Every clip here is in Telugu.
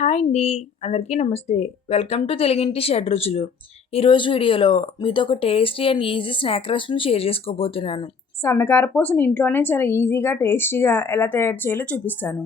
హాయ్ అండి. అందరికీ నమస్తే. వెల్కమ్ టు తెలుగింటి షెడ్ రుచులు. ఈరోజు వీడియోలో మీతో ఒక టేస్టీ అండ్ ఈజీ స్నాక్ రెసిపీని షేర్ చేసుకోబోతున్నాను. సన్నకారపూసను ఇంట్లోనే చాలా ఈజీగా టేస్టీగా ఎలా తయారు చేయాలో చూపిస్తాను.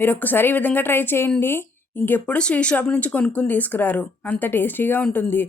మీరు ఒక్కసారి ఈ విధంగా ట్రై చేయండి. ఇంకెప్పుడు స్వీట్ షాప్ నుంచి కొనుక్కుని తీసుకురారు. అంత టేస్టీగా ఉంటుంది.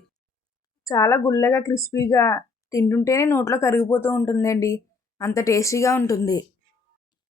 చాలా గుల్లగా క్రిస్పీగా తింటుంటేనే నోట్లో కరిగిపోతూ ఉంటుందండి. అంత టేస్టీగా ఉంటుంది.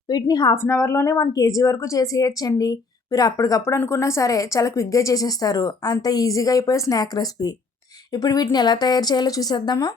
వీటిని హాఫ్ అన్ అవర్లోనే వన్ కేజీ వరకు చేసేయచ్చండి. మీరు అప్పటికప్పుడు అనుకున్నా సరే చాలా క్విక్గా చేసేస్తారు. అంత ఈజీగా అయిపోయే స్నాక్ రెసిపీ. ఇప్పుడు వీటిని ఎలా తయారు చేయాలో చూసేద్దామా?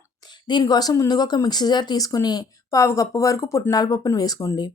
దీనికోసం ముందుగా ఒక మిక్సీ జార్ తీసుకుని పావు కప్పు వరకు పుట్నాల పప్పును వేసుకోండి.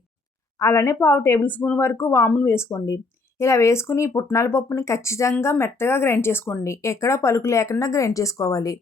అలానే పావు టేబుల్ స్పూన్ వరకు వామును వేసుకోండి. ఇలా వేసుకుని ఈ పుట్నాల పప్పుని ఖచ్చితంగా మెత్తగా గ్రైండ్ చేసుకోండి. ఎక్కడ పలుకు లేకుండా గ్రైండ్ చేసుకోవాలి.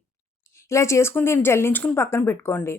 ఇలా చేసుకుని దీన్ని జల్లించుకుని పక్కన పెట్టుకోండి.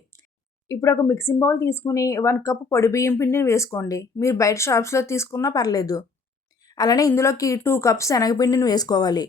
ఇప్పుడు ఒక మిక్సింగ్ బౌల్ తీసుకుని వన్ కప్ పొడి బియ్యం పిండిని వేసుకోండి. మీరు బయట షాప్స్లో తీసుకున్నా పర్లేదు. అలానే ఇందులోకి టూ కప్స్ శనగపిండిని వేసుకోవాలి.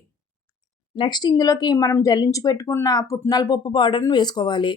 నెక్స్ట్ ఇందులోకి మనం జల్లించి పెట్టుకున్న పుట్నాల పప్పు పౌడర్ని వేసుకోవాలి.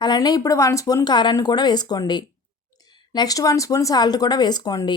అలానే ఇప్పుడు వన్ స్పూన్ కారాన్ని కూడా వేసుకోండి. నెక్స్ట్ వన్ స్పూన్ సాల్ట్ కూడా వేసుకోండి.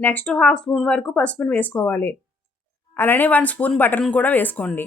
నెక్స్ట్ హాఫ్ స్పూన్ వరకు పసుపుని వేసుకోవాలి. అలానే వన్ స్పూన్ బటర్ని కూడా వేసుకోండి.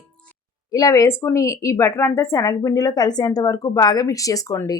ఇలా వేసుకుని ఈ బటర్ అంతా శనగపిండిలో కలిసేంత వరకు బాగా మిక్స్ చేసుకోండి.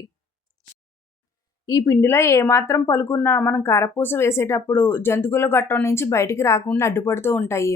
ఈ పిండిలో ఏమాత్రం పలుకున్నా మనం కారపూస వేసేటప్పుడు జంతుకుల గట్టం నుంచి బయటికి రాకుండా అడ్డుపడుతూ ఉంటాయి.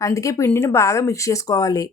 అందుకే పిండిని బాగా మిక్స్ చేసుకోవాలి.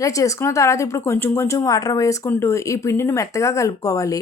ఇలా చేసుకున్న తర్వాత ఇప్పుడు కొంచెం కొంచెం వాటర్ వేసుకుంటూ ఈ పిండిని మెత్తగా కలుపుకోవాలి.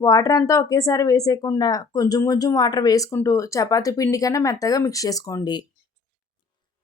వాటర్ అంతా ఒకేసారి వేసేయకుండా కొంచెం కొంచెం వాటర్ వేసుకుంటూ చపాతీ పిండి కన్నా మెత్తగా మిక్స్ చేసుకోండి.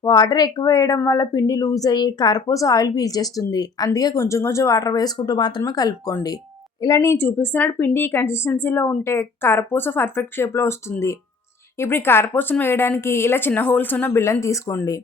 వాటర్ ఎక్కువ వేయడం వల్ల పిండి లూజ్ అయ్యి కారపూస ఆయిల్ పీల్చేస్తుంది. అందుకే కొంచెం కొంచెం వాటర్ వేసుకుంటూ మాత్రమే కలుపుకోండి. ఇలా నేను చూపిస్తున్నట్టు పిండి ఈ కన్సిస్టెన్సీలో ఉంటే కారపూస పర్ఫెక్ట్ షేప్లో వస్తుంది. ఇప్పుడు ఈ కారపూసను వేయడానికి ఇలా చిన్న హోల్స్ ఉన్న బిల్లని తీసుకోండి.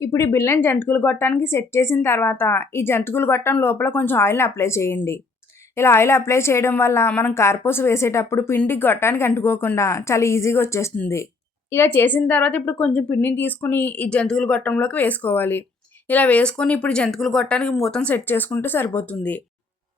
ఇప్పుడు ఈ బిల్లని జంతుకులు గొట్టానికి సెట్ చేసిన తర్వాత ఈ జంతుకులు గొట్టం లోపల కొంచెం ఆయిల్ని అప్లై చేయండి. ఇలా ఆయిల్ అప్లై చేయడం వల్ల మనం కారపూస వేసేటప్పుడు పిండి గొట్టానికి అంటుకోకుండా చాలా ఈజీగా వచ్చేస్తుంది. ఇలా చేసిన తర్వాత ఇప్పుడు కొంచెం పిండిని తీసుకుని ఈ జంతువుల గొట్టంలోకి వేసుకోవాలి. ఇలా వేసుకొని ఇప్పుడు జంతుకులు గొట్టానికి మూతం సెట్ చేసుకుంటే సరిపోతుంది.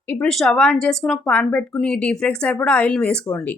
ఇప్పుడు స్టవ్ ఆన్ చేసుకుని ఒక పాన్ పెట్టుకుని డీప్ ఫ్రైకి సరిపడా ఆయిల్ వేసుకోండి.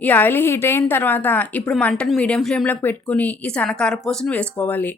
ఈ ఆయిల్ హీట్ అయిన తర్వాత ఇప్పుడు మంటను మీడియం ఫ్లేమ్లోకి పెట్టుకుని ఈ సన్నకార పూసను వేసుకోవాలి.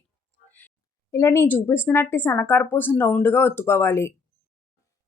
ఇలా నేను చూపిస్తున్నట్టు సన్నకార పూసను రౌండ్గా ఒత్తుకోవాలి.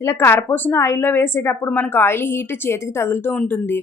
ఇలా కారపూసను ఆయిల్లో వేసేటప్పుడు మనకు ఆయిల్ హీట్ చేతికి తగులుతూ ఉంటుంది.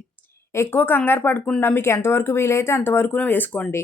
ఎక్కువ కంగారు పడకుండా మీకు ఎంతవరకు వీలైతే అంతవరకు వేసుకోండి.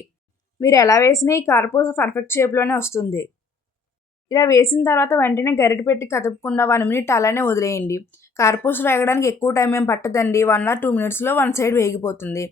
మీరు ఎలా వేసినా ఈ కారపూస పర్ఫెక్ట్ షేప్లోనే వస్తుంది. ఇలా వేసిన తర్వాత వెంటనే గరిట పెట్టి కదపకుండా వన్ మినిట్ అలానే వదిలేయండి. కారపూస వేగడానికి ఎక్కువ టైం ఏం పట్టదండి. వన్ ఆర్ టూ మినిట్స్లో వన్ సైడ్ వేగిపోతుంది.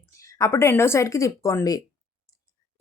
అప్పుడు రెండో సైడ్కి తిప్పుకోండి.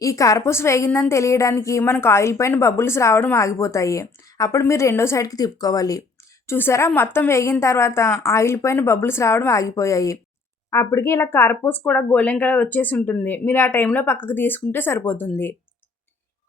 ఈ కార్పూస వేగిందని తెలియడానికి మనకు ఆయిల్ పైన బబుల్స్ రావడం ఆగిపోతాయి. అప్పుడు మీరు రెండో సైడ్కి తిప్పుకోవాలి. చూసారా? మొత్తం వేగిన తర్వాత ఆయిల్ పైన బబుల్స్ రావడం ఆగిపోయాయి. అప్పటికి ఇలా కార్పూస్ కూడా గోల్డెన్ కలర్ వచ్చేసి ఉంటుంది. మీరు ఆ టైంలో పక్కకు తీసుకుంటే సరిపోతుంది.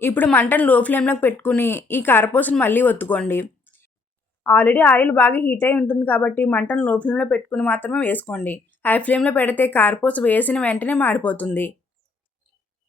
ఇప్పుడు మంటను లో ఫ్లేమ్లోకి పెట్టుకుని ఈ కారపూసను మళ్ళీ ఒత్తుకోండి. ఆల్రెడీ ఆయిల్ బాగా హీట్ అయి ఉంటుంది కాబట్టి మంటను లో ఫ్లేమ్లో పెట్టుకుని మాత్రమే వేసుకోండి. హై ఫ్లేమ్లో పెడితే కారపూస వేసిన వెంటనే మాడిపోతుంది.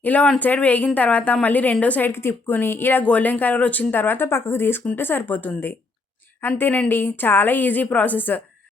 ఇలా వన్ సైడ్ వేగిన తర్వాత మళ్ళీ రెండో సైడ్కి తిప్పుకొని ఇలా గోల్డెన్ కలర్ వచ్చిన తర్వాత పక్కకు తీసుకుంటే సరిపోతుంది. అంతేనండి చాలా ఈజీ ప్రాసెస్.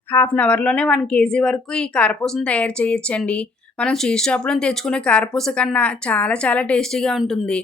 హాఫ్ అన్ అవర్లోనే వన్ కేజీ వరకు ఈ కారపూసను తయారు చేయొచ్చండి. మనం స్వీట్ షాప్లో తెచ్చుకునే కారపూస కన్నా చాలా చాలా టేస్టీగా ఉంటుంది.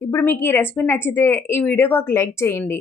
ఇప్పుడు మీకు ఈ రెసిపీ నచ్చితే ఈ వీడియోకి ఒక లైక్ చేయండి.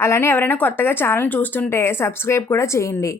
అలానే ఎవరైనా కొత్తగా ఛానల్ చూస్తుంటే సబ్స్క్రైబ్ కూడా చేయండి.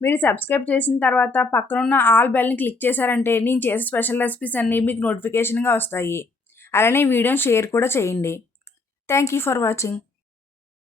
మీరు సబ్స్క్రైబ్ చేసిన తర్వాత పక్కనున్న ఆల్ బెల్ని క్లిక్ చేశారంటే నేను చేసే స్పెషల్ రెసిపీస్ అన్నీ మీకు నోటిఫికేషన్గా వస్తాయి. అలానే వీడియోని షేర్ కూడా చేయండి. Thank you for watching.